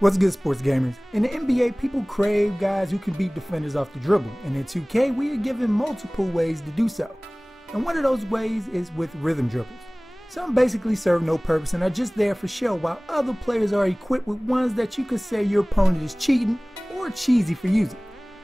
What's good, sports gamers? In the NBA, people crave guys who can beat defenders off the dribble, and in 2K, we are given multiple ways to do so. And one of those ways is with rhythm dribbles. Some basically serve no purpose and are just there for show, while other players are equipped with ones that you could say your opponent is cheating or cheesy for using.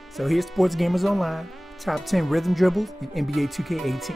So here's Sports Gamers Online, top 10 rhythm dribbles in NBA 2K18.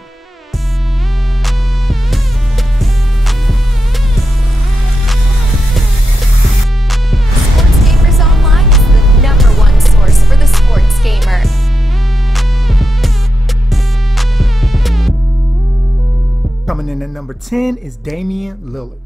At number 10 is Damian Lillard.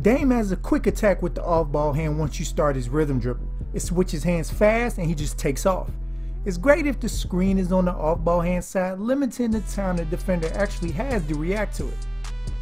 Dame has a quick attack with the off ball hand once you start his rhythm dribble. It switches hands fast and he just takes off. It's great if the screen is on the off ball hand side, limiting the time the defender actually has to react to it.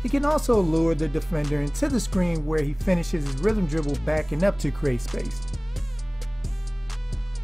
He can also lure the defender into the screen where he finishes his rhythm dribble backing up to create space.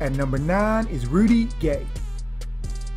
At number 9 is Rudy Gay.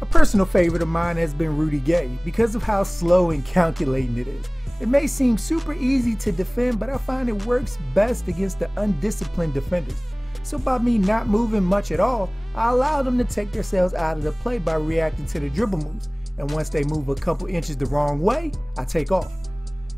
A personal favorite of mine has been Rudy Gay because of how slow and calculating it is. It may seem super easy to defend, but I find it works best against the undisciplined defenders. So by me not moving much at all, I allow them to take themselves out of the play by reacting to the dribble moves. And once they move a couple inches the wrong way, I take off.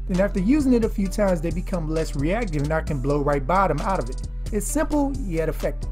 Then after using it a few times, they become less reactive and I can blow right by them out of it. It's simple yet effective.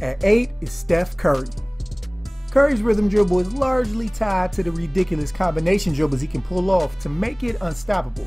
At 8 is Steph Curry. Curry's rhythm dribble is largely tied to the ridiculous combination dribbles he can pull off to make it unstoppable.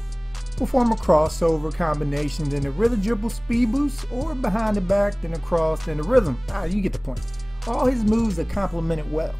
Perform a crossover combination, then a rhythm dribble speed boost, or behind the back, then a cross, then a rhythm. Ah, you get the point. All his moves are complemented well.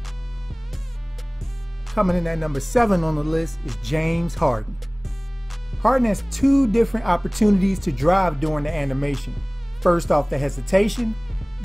Coming in at number 7 on the list is James Harden. Harden has two different opportunities to drive during the animation. First off the hesitation,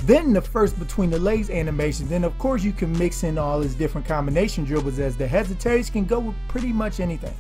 then the first between the legs animation. Then of course you can mix in all his different combination dribbles as the hesitation can go with pretty much anything.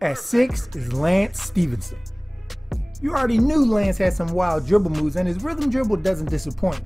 At 6 is Lance Stephenson. You already knew Lance had some wild dribble moves and his rhythm dribble doesn't disappoint.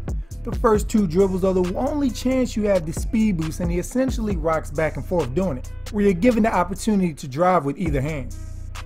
The first two dribbles are the only chance you have the speed boost and he essentially rocks back and forth doing it, where you're given the opportunity to drive with either hand.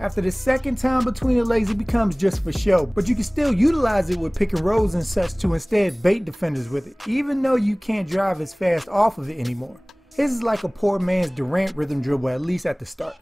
After the second time between the legs it becomes just for show, but you can still utilize it with pick and rolls and such to instead bait defenders with it, even though you can't drive as fast off of it anymore. His is like a poor man's Durant rhythm dribble at least at the start.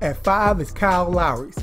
At 5 is Kyle Lowry's.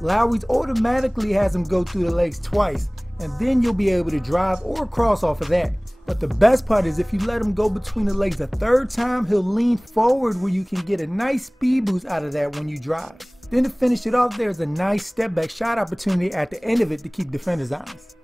Lowry's automatically has him go through the legs twice, and then you'll be able to drive or cross off of that. But the best part is if you let him go between the legs a third time, he'll lean forward where you can get a nice speed boost out of that when you drive. Then to finish it off, there's a nice step back shot opportunity at the end of it to keep defenders honest.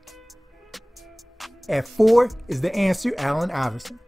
At 4 is the answer Allen Iverson.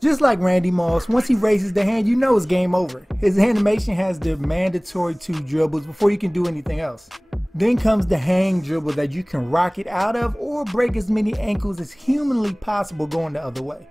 Just like Randy Moss, once he raises the hand, you know it's game over. His animation has the mandatory two dribbles before you can do anything else. Then comes the hang dribble that you can rock it out of or break as many ankles as humanly possible going the other way.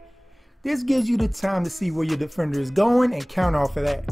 This gives you the time to see where your defender is going and counter off of that.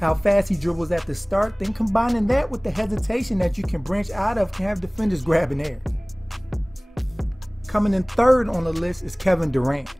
How fast he dribbles at the start, then combining that with the hesitation that you can branch out of can have defenders grabbing air. Coming in third on the list is Kevin Durant.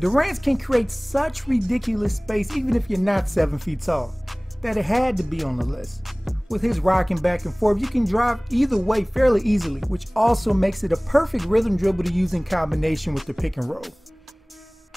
Durant can create such ridiculous space even if you're not 7 feet tall, that it had to be on the list. With his rocking back and forth, you can drive either way fairly easily, which also makes it a perfect rhythm dribble to use in combination with the pick and roll.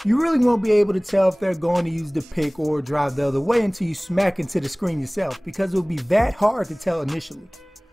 You really won't be able to tell if they're going to use the pick or drive the other way until you smack into the screen yourself, because it will be that hard to tell initially.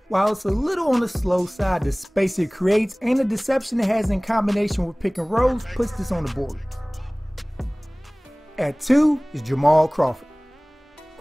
While it's a little on the slow side, the space it creates and the deception it has in combination with pick and rolls puts this on the board. At 2 is Jamal Crawford.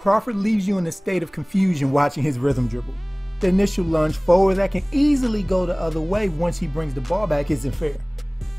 Crawford leaves you in a state of confusion watching his rhythm dribble. The initial lunge forward that can easily go the other way once he brings the ball back isn't fair.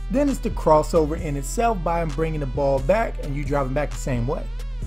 Then it's the crossover in itself by him bringing the ball back and you driving back the same way.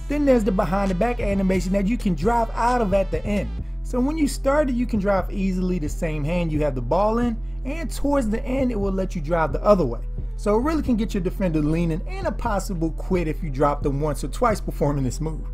Then there's the behind the back animation that you can drive out of at the end. So when you start it, you can drive easily the same hand you have the ball in, and towards the end, it will let you drive the other way. So it really can get your defender leaning and a possible quit if you drop them once or twice performing this move.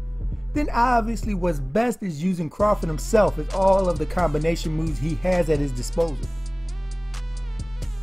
Then obviously what's best is using Crawford himself as all of the combination moves he has at his disposal.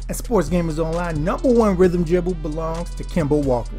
At Sports Gamers Online, number one rhythm dribble belongs to Kemba Walker.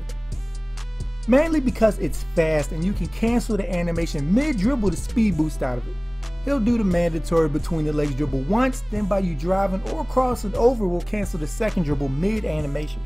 mainly because it's fast and you can cancel the animation mid-dribble to speed boost out of it. He'll do the mandatory between the legs dribble once, then by you driving or crossing over will cancel the second dribble mid-animation.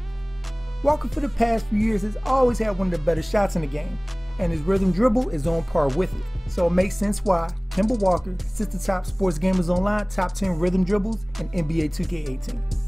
Walker for the past few years has always had one of the better shots in the game, and his rhythm dribble is on par with it. So it makes sense why Kemba Walker sits the top Sports Gamers Online top 10 rhythm dribbles in NBA 2K18.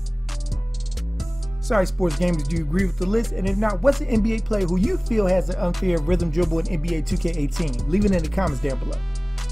Sorry, sports gamers, do you agree with the list? And if not, what's the NBA player who you feel has an unfair rhythm dribble in NBA 2K18? Leave it in the comments down below.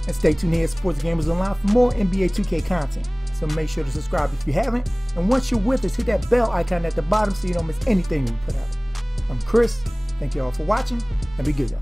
And stay tuned here at Sports Gamers Online for more NBA 2K content. So make sure to subscribe if you haven't. And once you're with us, hit that bell icon at the bottom so you don't miss anything we put out. I'm Chris. Thank you all for watching, and be good, y'all.